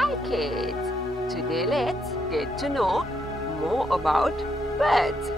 Hi kids! Today let's get to know more about birds.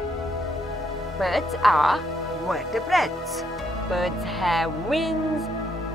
Birds are vertebrates. Birds have wings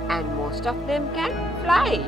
and most of them can fly.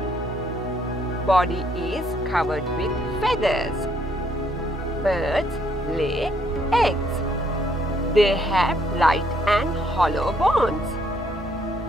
Body is covered with feathers. Birds lay eggs. They have light and hollow bones.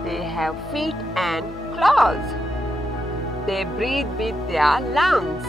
They have feet and claws. They breathe with their lungs.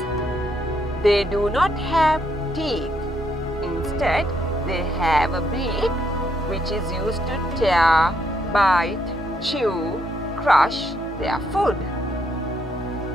They do not have teeth. Instead, they have a beak which is used to tear, bite, chew, crush their food.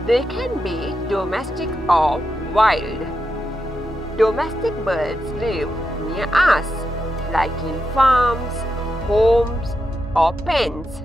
They can be domestic or wild. Domestic birds live near us, like in farms, homes, or pens.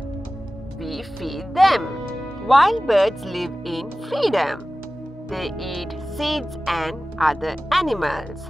We feed them. Wild birds live in freedom. They eat seeds and other animals.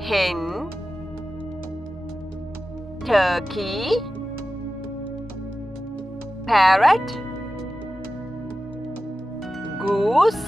Hen, turkey, parrot, goose,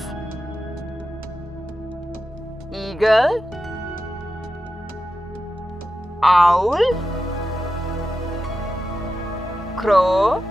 eagle, owl, crow,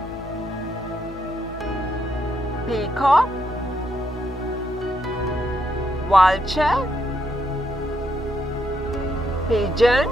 peacock, vulture, pigeon,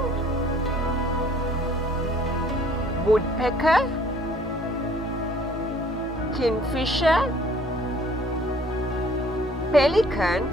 woodpecker, kingfisher, pelican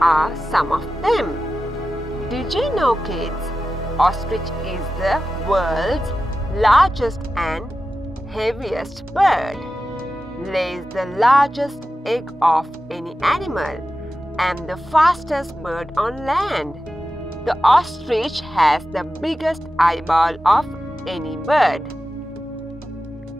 are some of them. Did you know kids, ostrich is the world's largest and heaviest bird, lays the largest egg of any animal and the fastest bird on land. The ostrich has the biggest eyeball of any bird.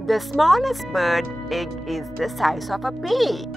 The smallest bird egg is the size of a pea.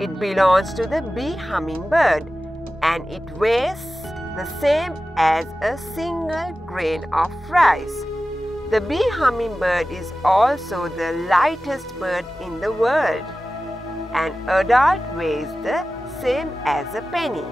It belongs to the bee hummingbird and it weighs the same as a single grain of rice. The bee hummingbird is also the lightest bird in the world. An adult weighs the same as a penny.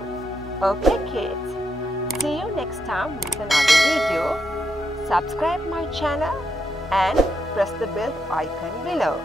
Okay kids, see you next time with another video. Subscribe my channel and press the bell icon below.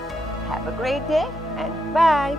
Have a great day and bye.